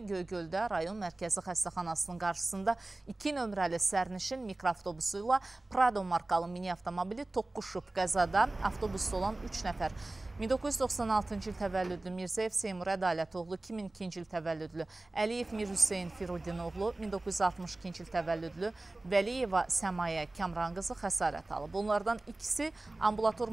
Göygöldə rayon mərkəzi xəstəxanasının qarşısında 2 nömrəli sərnişin mikroavtobusu ilə Prado markalı mini avtomobili toqquşub qəzada avtobusda olan 3 nəfər 1996-cı il təvəllüdlü Mirzəyev Seymur Ədalətoğlu, 2002-ci il təvəllüdlü Əliyev Mir Hüseyin Firudinoğlu, 1962-ci il təvəllüdlü Vəliyeva Səmayə Kamran qızı xəsarət alıb. Bunlardan ikisi ambulator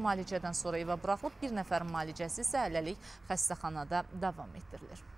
müalicədən sonra evə buraxılıb, bir nəfərin müalicəsi isə hələlik xəstəxanada davam etdirilir.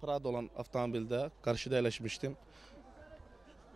Prado olan avtomobildə qarşıda əyləşmişdim.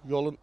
Yolun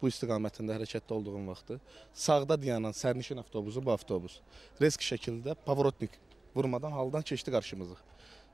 bu istiqamətində hərəkətdə olduğum vaxtı sağda dayanan sərnişin avtobusu bu avtobus risk şəkildə pavrotnik vurmadan haldan keçdi qarşımızı.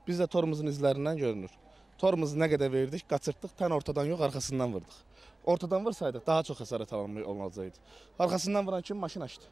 Biz də tormuzun izlərindən görünür. Tormuzu nə qədər verdik, qaçırtdıq, tən ortadan yox, arxasından vurdıq. Ortadan vursaydı daha çox xəsarət alınmış olacaqdı. Arxasından vuran kimi maşın açdı.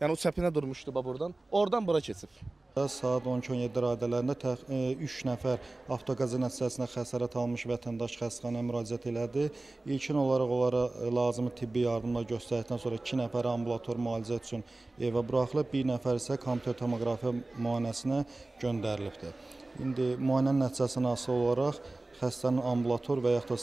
Yəni o çəpinə durmuşdu bax buradan. Oradan bura keçib. Saat 12-17 radələrində 3 nəfər avtoqəza nəticəsində xəsarət almış vətəndaş xəstəxanaya müraciət elədi. İlkin olaraq onlara lazımi tibbi yardımlar göstərdikdən sonra 2 nəfər ambulator müalicə üçün evə buraxılıb, bir nəfər isə kompüter tomoqrafiya müayinəsinə göndərilibdir. İndi müayinənin nəticəsindən asılı olaraq xəstənin ambulator və yaxud da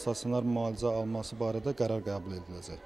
stasionar müalicə alması barədə qərar qəbul ediləcək.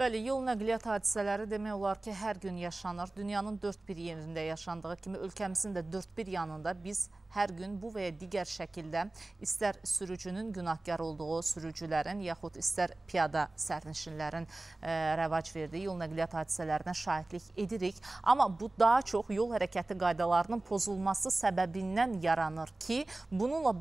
Bəli, yol nəqliyyat hadisələri demək olar ki, hər gün yaşanır. Dünyanın dörd bir yerində yaşandığı kimi ölkəmizin də dörd bir yanında biz hər gün bu və ya digər şəkildə istər sürücünün günahkar olduğu sürücülərin yaxud istər piyada sərnişinlərin ə, e, rəvac verdiyi yol nəqliyyat hadisələrinə şahidlik edirik. Amma bu daha çox yol hərəkəti qaydalarının pozulması səbəbindən yaranır ki, bununla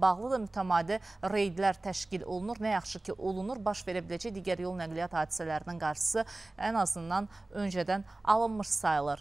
bağlı da mütəmadi reydlər təşkil olunur. Nə yaxşı ki, olunur, baş verə biləcək digər yol nəqliyyat hadisələrinin qarşısı ən azından öncədən alınmış sayılır.